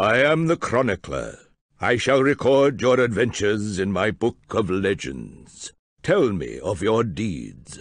I am the chronicler. I shall record your adventures in my book of legends. Tell me of your deeds.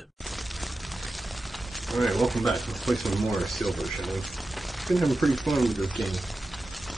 Alright, welcome back. Let's play some more Silver, shall we? Been having pretty fun with this game.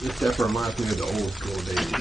This definitely reminds me of the old school days.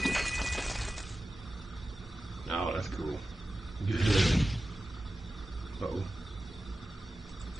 Oh, that's cool. Good. Uh-oh.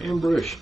Ambush.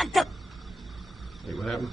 Wait, what happened?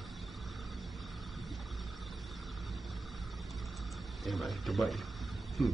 Damn, I hit the button. Hmm.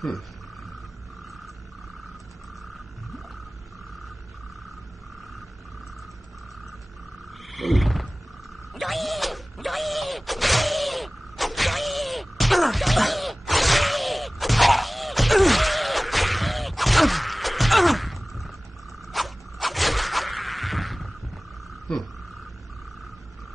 Hmm.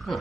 Huh.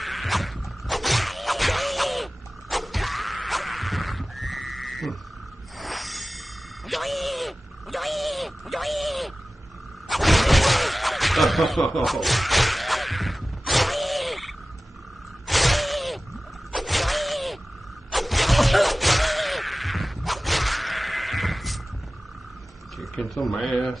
Some ass.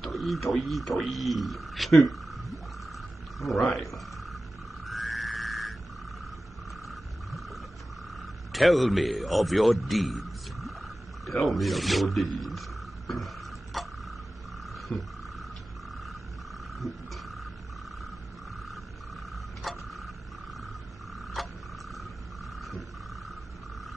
Doi, doi, doi. All right. Tell me of your deeds. Tell me of your deeds.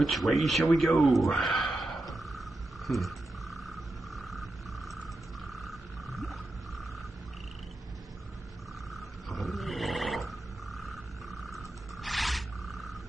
Which way shall we go? Hmm.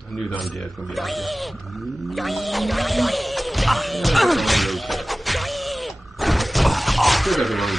I knew the undead was gonna be out there. Still got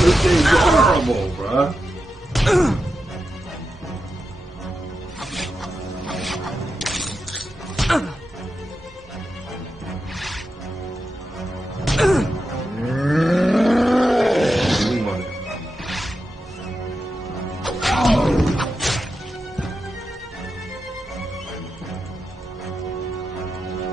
This game's horrible, bruh.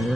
So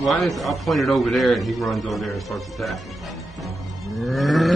why is I pointed over there and he runs over there and starts attacking. Mm-hmm.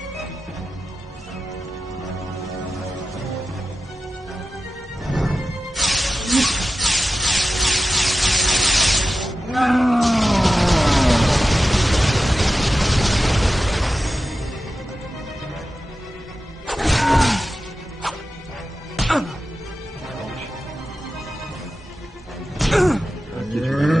particular.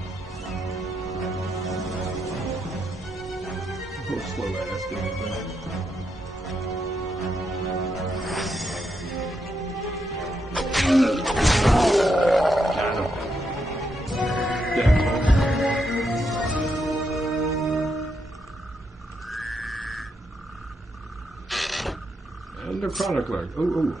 Under Chronicler. Oh, oh.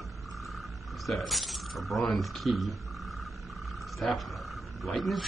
What's that? A bronze key. Staff lightning?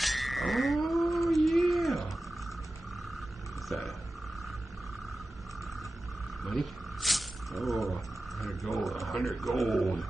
Oh, yeah. What's that? Money? Oh, 100 gold. 100 gold.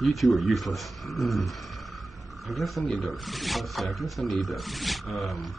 You two are useless. Mm. I guess I need to. I guess I need to. Um.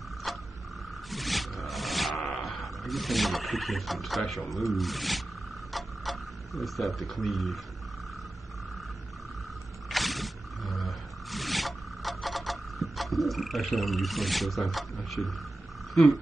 Uh, I guess I need to kick in some special moves. Let's have to cleave. Uh, actually, I'm useless, so I, I should. Hmm.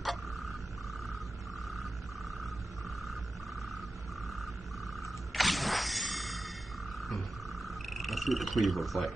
Let's see what the cleave looks like.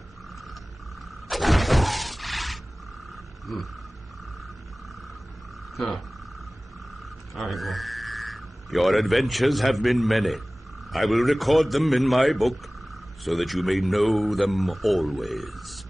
Hmm. Huh. Alright, well. Your adventures have been many. I will record them in my book so that you may know them always.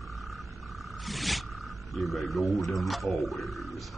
You may know them always.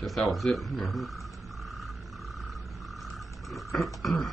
Guess that was it.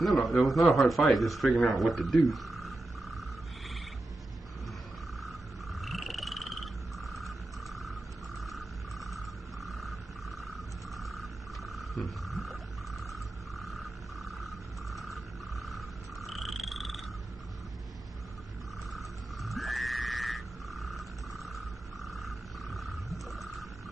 No, no, it was not a hard fight. Just figuring out what to do. Huh.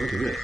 Ooh, look at this.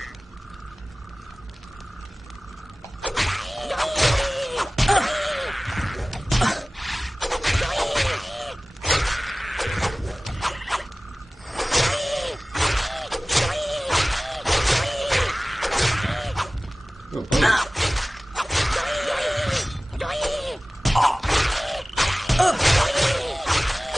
Oh, oh.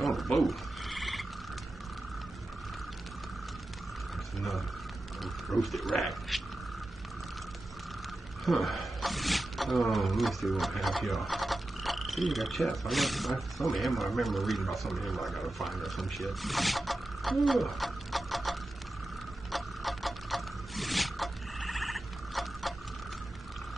Oh, whoa. That's another roasted rat. Huh. Oh, let me see I. See, you got chests. I got some ammo. I remember reading about some ammo I gotta find or some shit. Ugh.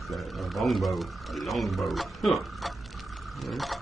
That, a longbow. A longbow. Huh. Yeah.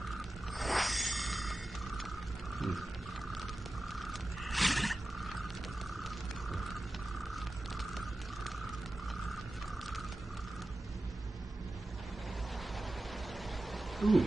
Ooh.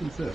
What's this?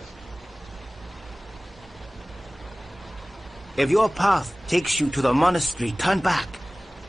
If your path takes you to the monastery, turn back.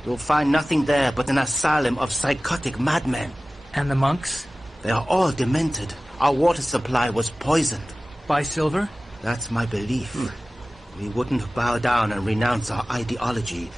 You'll find nothing there but an asylum of psychotic madmen. And the monks? They are all demented. Our water supply was poisoned. By Silver? That's my belief. Hmm. We wouldn't bow down and renounce our ideology.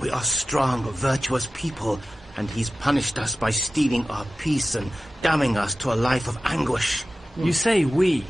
We are strong, virtuous people, and he's punished us by stealing our peace and damning us to a life of anguish. You say we.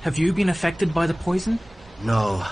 Have you been affected by the poison? No,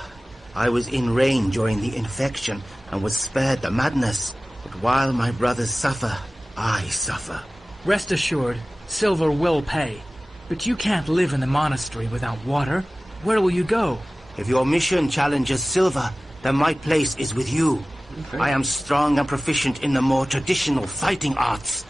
I was in Rain during the infection and was spared the madness. But while my brothers suffer, I suffer. Rest assured, Silver will pay. But you can't live in the monastery without water. Where will you go? If your mission challenges Silver, then my place is with you. Okay. I am strong and proficient in the more traditional fighting arts.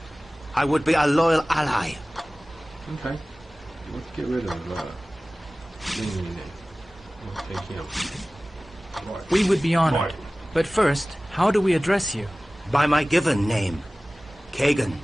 I would be a loyal ally. Okay. Let's get rid of uh, Minion then. Let's take him. Right. We would be honored. Right. But first, how do we address you? By my given name, Cagen.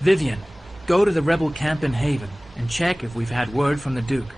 Vivian, go to the rebel camp in Haven and check if we've had word from the Duke.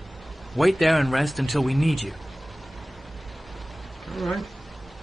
Wait there and rest until we need you. All right.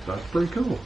That's pretty cool.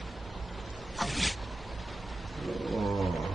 Oh.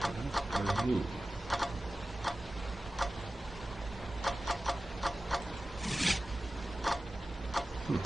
That's pretty neat. Hmm.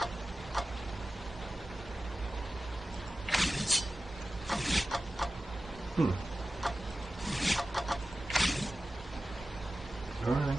Hmm. All right.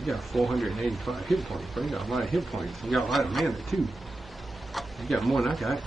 You got 485 hit points. You got a lot of hit points. You got a lot of mana, too. You got more than I got.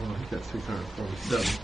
Oh, he got 647.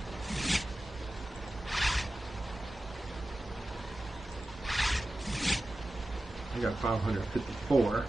I got 554.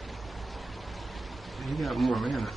You got more mana.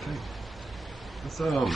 Okay. Let's, um...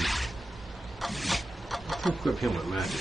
Let's equip him with magic.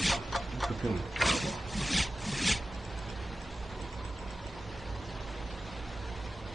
Equip him with fireball.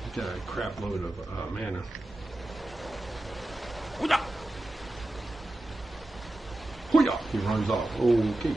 He got a crap load of uh, mana. Hooyah! Hooyah! He runs off. Okay.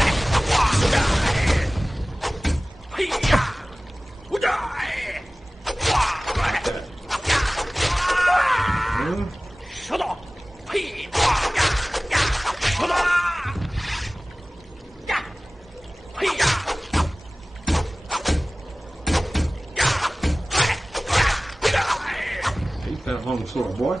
That long sword, boy.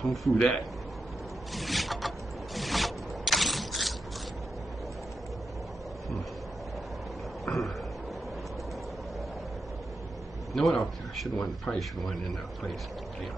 Kung Fu that. Hmm. You know what? I should have. Probably should have went in that place. Damn.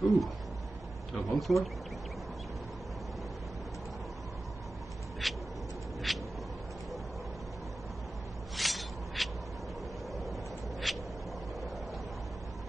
Ooh, a longsword.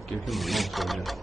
Give him a longsword then.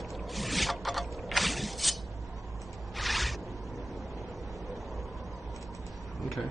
Okay.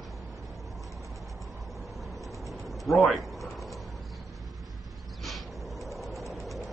Right.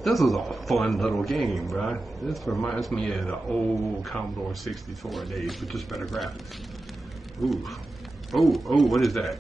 This is a fun little game, bro. This reminds me of the old Commodore 64 days with just better graphics. Ooh. Oh, oh, what is that?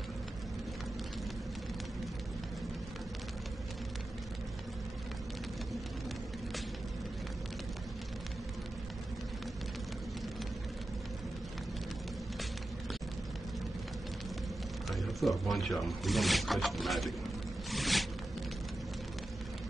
A bunch of them. We're gonna switch the magic.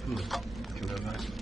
Hmm. Can I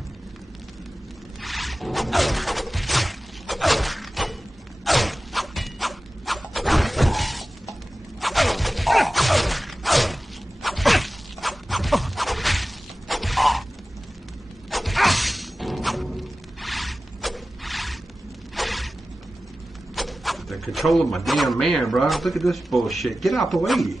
Look at this bullshit. Get out the way.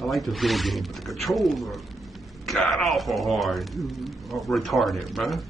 I like this little game, but the controls are god awful hard. Retarded, man.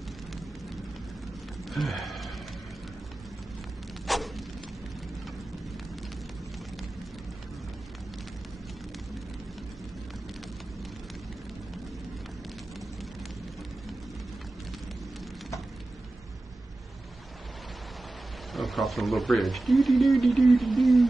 Across a little bridge. Doo doo doo doo doo doo doo.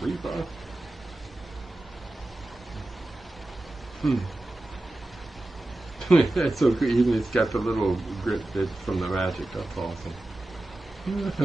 Reaper. Hmm. That's so cool. Even it's got the little grip bit from the magic. That's awesome. That's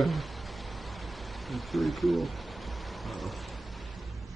pretty cool. Uh-oh.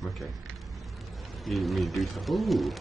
Okay. You need me to do something. Ooh.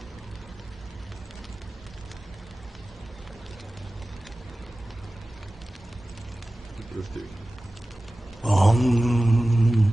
Let's do. Um,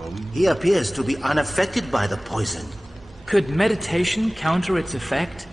Um, he appears to be unaffected by the poison. Could meditation counter its effect?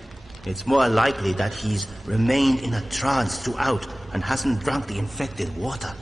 It's more likely that he's remained in a trance throughout and hasn't drunk the infected water.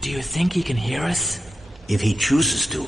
Do you think he can hear us? If he chooses to.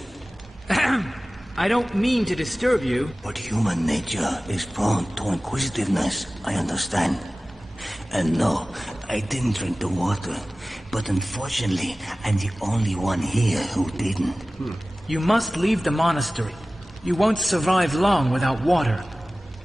I don't mean to disturb you. But human nature is prone to inquisitiveness, I understand. And no, I didn't drink the water. But unfortunately, I'm the only one here who didn't. Hmm. You must leave the monastery. You won't survive long without water.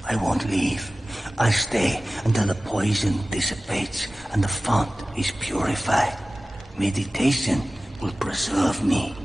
I won't leave. I'll stay until the poison dissipates and the font is purified. Meditation will preserve me.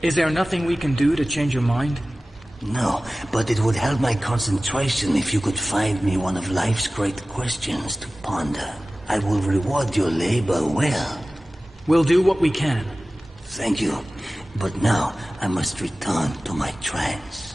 Is there nothing we can do to change your mind? No, but it would help my concentration if you could find me one of life's great questions to ponder. I will reward your labor well. We'll do what we can. Thank you. But now I must return to my trance.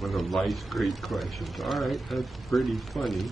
What a life's great questions. Alright, that's pretty funny.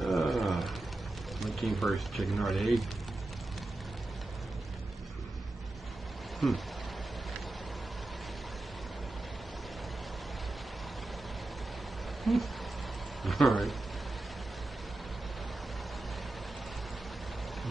Uh, what came first, chicken or the egg? Hmm. Alright.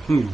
Hmm.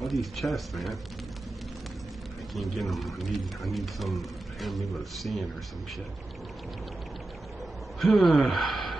All these chests, man. I can't get them. I need, I need some amulet of seeing or some shit.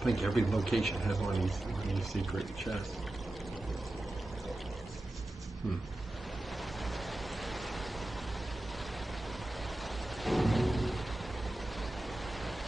I think every location has one of these, one of these secret chests. Hmm.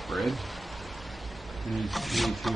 Bread? We need, we need two.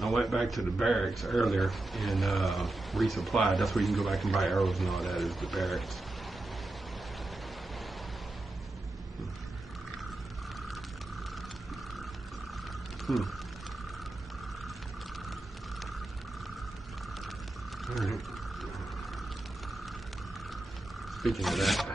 I went back to the barracks earlier and uh, resupplied. That's where you can go back and buy arrows and all that is the barracks. Hmm. Alright. Speaking of that.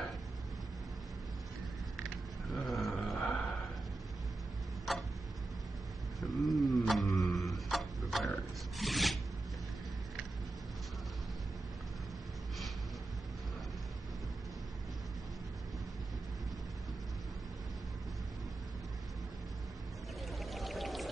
Uh, hmm. The barracks.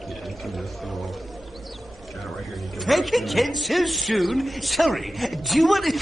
Yeah, into this little guy right here. You can Again so soon? Sorry, do you want to... Uh,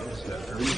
what's that, Ernie?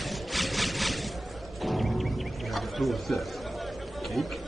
Yeah, Who is this? Cake?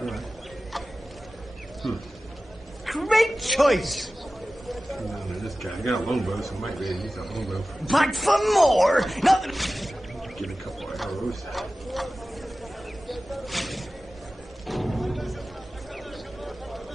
Alright. Great choice! No, no, this guy. I got a longbow, so I might be able to use that longbow. Back for more! Not that... Get a couple of arrows.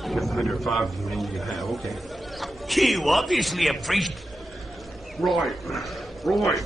That's 105 men you have, okay. You obviously a priest. Right, right.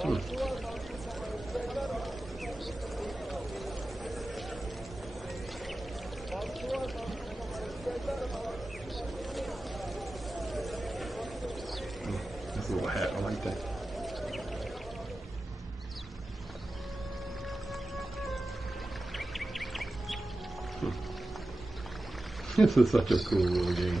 This is such a cool little game.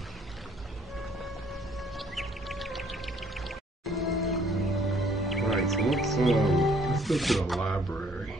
Alright, so let's um let's go to the library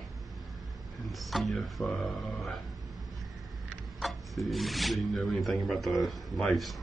and see if uh see if they know anything about the life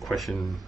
question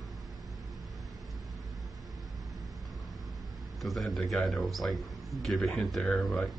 because they had the guy that was like give a hint there like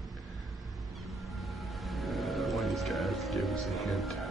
uh, one of these guys give us a hint.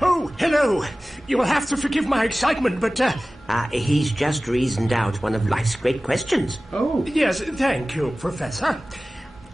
Oh, hello. You will have to forgive my excitement, but, uh, Uh, he's just reasoned out one of life's great questions. oh yes, thank you, Professor.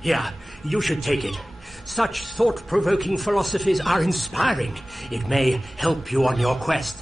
Here, you should take it. Such thought provoking philosophies are inspiring. It may help you on your quest.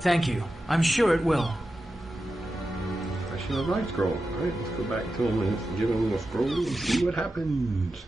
Thank you. I'm sure it will. Question of life scroll. Alright, let's go back to him and give him a scroll and see what happens.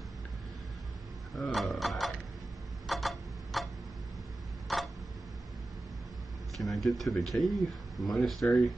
Uh, can I get to the cave? Monastery?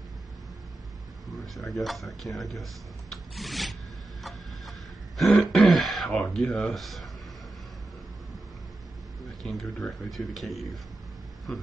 I guess I can't, I guess. oh, yes. I can't go directly to the cave. Hmm.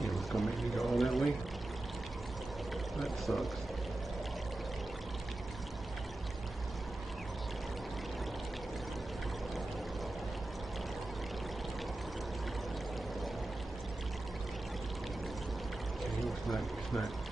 You know, it's gonna make me go all that way. That sucks. Okay, it's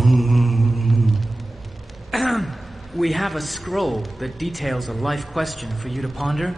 We have a scroll that details a life question for you to ponder.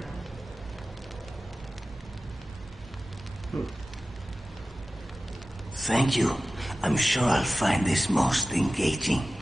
Thank you. I'm sure I'll find this most engaging.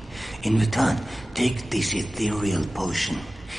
In return, take this ethereal potion.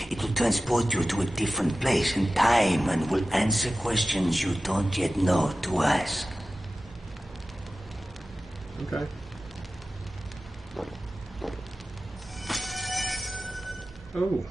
It will transport you to a different place in time and will answer questions you don't yet know to ask. Okay. Oh.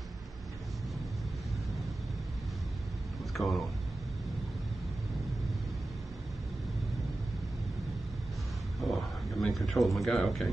What's going on? Oh, I'm in control of my guy, okay.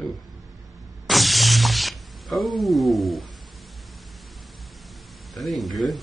Oh. Oh. That ain't good.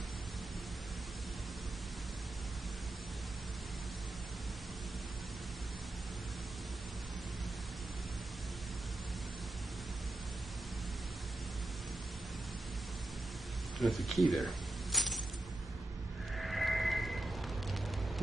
There's a key there.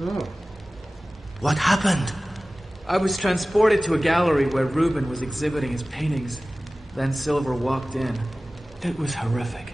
Oh. What happened? I was transported to a gallery where Reuben was exhibiting his paintings. Then Silver walked in. It was horrific.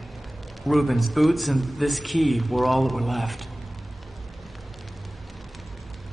Reuben's boots and this key were all that were left.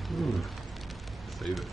Hmm. Save it.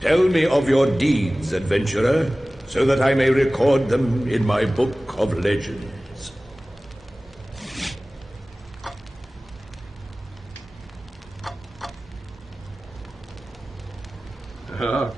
Tell me of your deeds, adventurer, so that I may record them in my book of legends.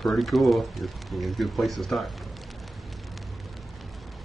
Pretty cool. Yeah, good place to start.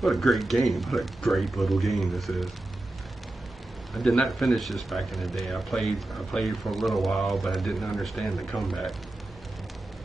What a great game. What a great little game this is. I did not finish this back in the day. I played I played for a little while, but I didn't understand the comeback.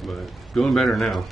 But doing better now.